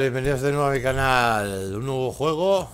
Bienvenidos de nuevo a mi canal, un nuevo juego.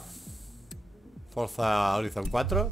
Forza Horizon 4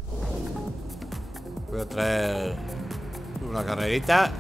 Voy a traer una carrerita.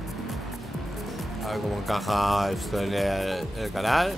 A ver cómo encaja esto en el, canal.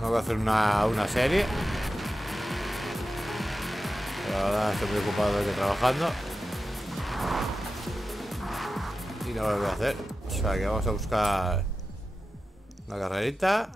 No voy a hacer una, una serie. La verdad estoy muy ocupado de que trabajando. Y no lo voy a hacer. O sea que vamos a buscar una carrerita.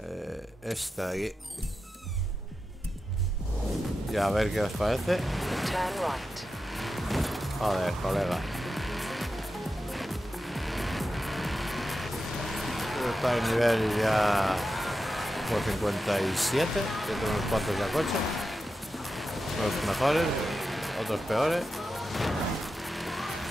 Eh, esta de aquí. Y a ver qué os parece. Joder, colega. Está el nivel ya por 57. Que tengo unos cuantos ya coche. Unos mejores, otros peores.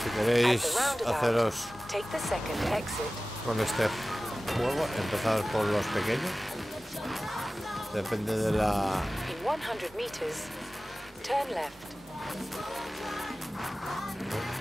Si queréis haceros con este juego, empezar por los pequeños. Depende de la...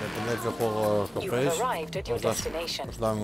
Depende de qué juego os compréis. Os, dan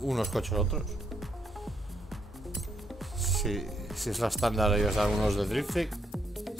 unos coches otros. Si, si es la estándar ellos dan unos de drifting.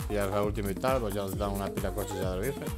Si es la última y tal, pues ya os dan una pila de coches ya de virgen.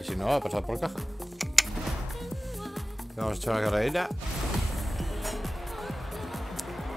Y si no, va a pasar por caja. Vamos a echar una carrera.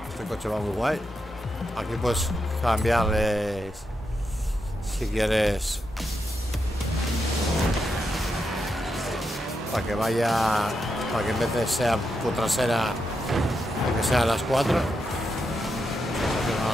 Este coche va muy guay. Aquí puedes cambiarles si quieres para que vaya para que en vez de sea tu trasera que sea a las 4 a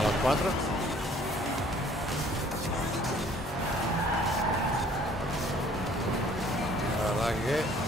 las 4 la verdad que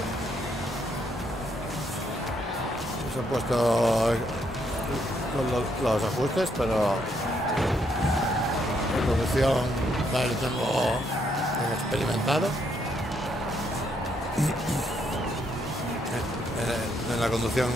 he puesto los, ajustes, pero en conducción vale, tengo experimentado. En, la conducción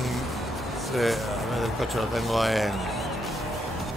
del coche lo tengo en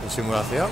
simulación.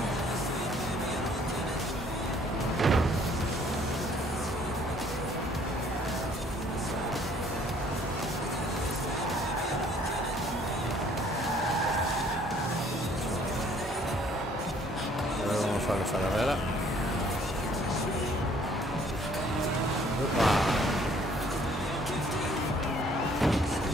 Esa carrera.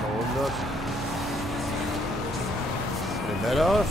Segundos. Primeros.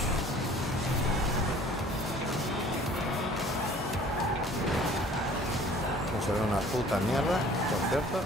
No se ve una puta mierda, por cierto.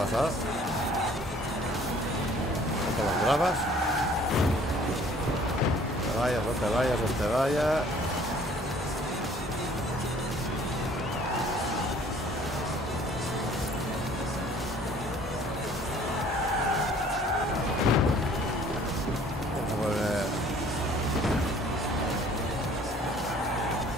¿Qué las bravas. No te vayas, no te vayas, no te vayas.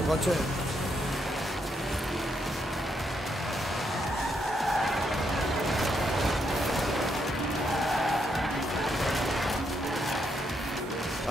el coche.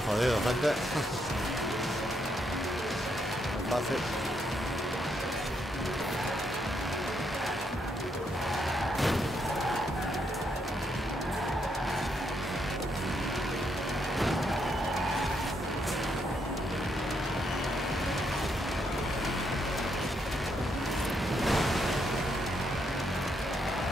Jodido, gente. Fácil.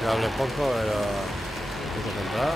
Que hable poco, pero estoy concentrado.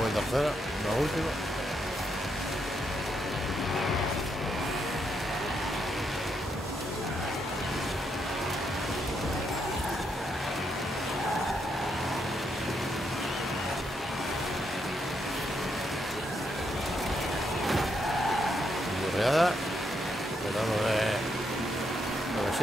Voy tercera, la última.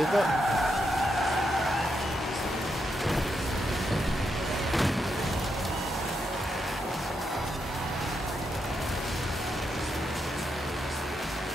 necesito.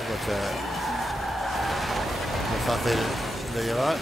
Pues, eh, Muy fácil de llevar.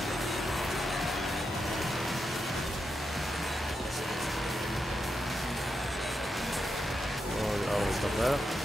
Voy a.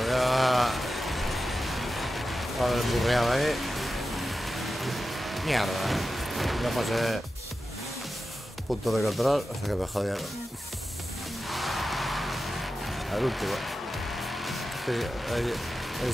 Lo podría haber burreado ahí. Mierda. Ya pasé punto de control, o sea que me jodieron. Al último. Sí,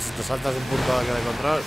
si te saltas un punto de control,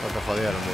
no te jodieron, tío.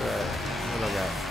Eh, lo que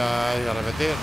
hay. Podría ir a repetir.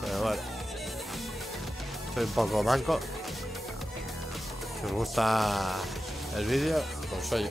Pero bueno. Soy un poco manco. Si os gusta el vídeo, pues oye.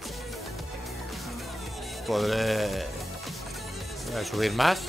Podré subir más.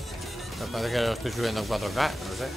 Me parece que lo estoy subiendo en 4K, no sé.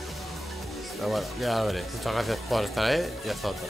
Pero bueno, ya lo veréis. Muchas gracias por estar ahí y hasta otro.